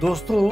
दोस्तों,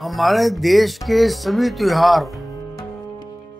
हमारे देश के सभी त्योहार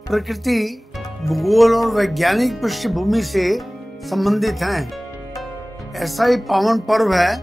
प्रकृति, भूगोल और वैज्ञानिक पृष्ठभूमि से संबंधित हैं। ऐसा ही पावन पर्व है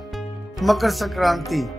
मकर संक्रांति।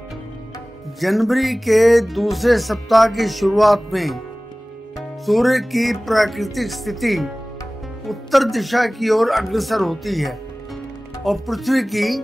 जनवरी के दूसरे सप्ताह की शुरुआत में सूर्य की प्राकृतिक स्थिति उत्तर दिशा की ओर अग्रसर होती है और पृथ्वी की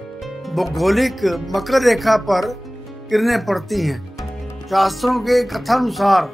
भौगोलिक मकर रेखा पर किरणें पड़ती हैं। शास्त्रों के कथानुसार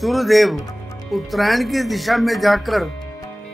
सूर्यदेव उत्तरायण की दिशा में जाकर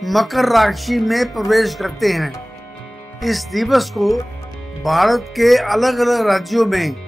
मकर राशि में प्रवेश करते हैं। इस दिवस को भारत के अलग अलग राज्यों में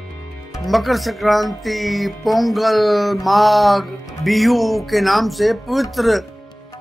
मकर संक्रांति, पोंगल, माघ, बिहू के नाम से पवित्र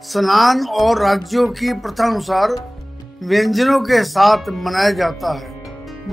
स्नान और राज्यों की प्रथा अनुसार व्यंजनों के साथ मनाया जाता है।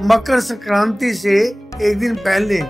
मकर संक्रांति से एक दिन पहले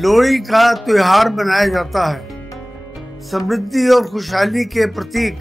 लोहड़ी का त्योहार मनाया जाता है। समृद्धि और खुशहाली के प्रतीक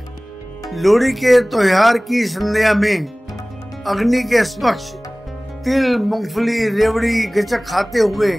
लोहड़ी के त्योहार की संध्या में अग्नि के समक्ष तिल, मूंगफली, रेवड़ी, गचक खाते हुए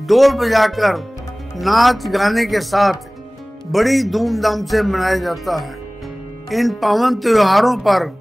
डोल बजाकर नाच गाने के साथ बड़ी धूमधाम से मनाया जाता है। इन पावन त्योहारों पर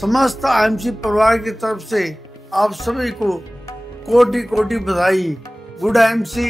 समस्त आईएमसी परिवार की तरफ़ से आप सभी को कोटि कोटि बधाई। Good M C.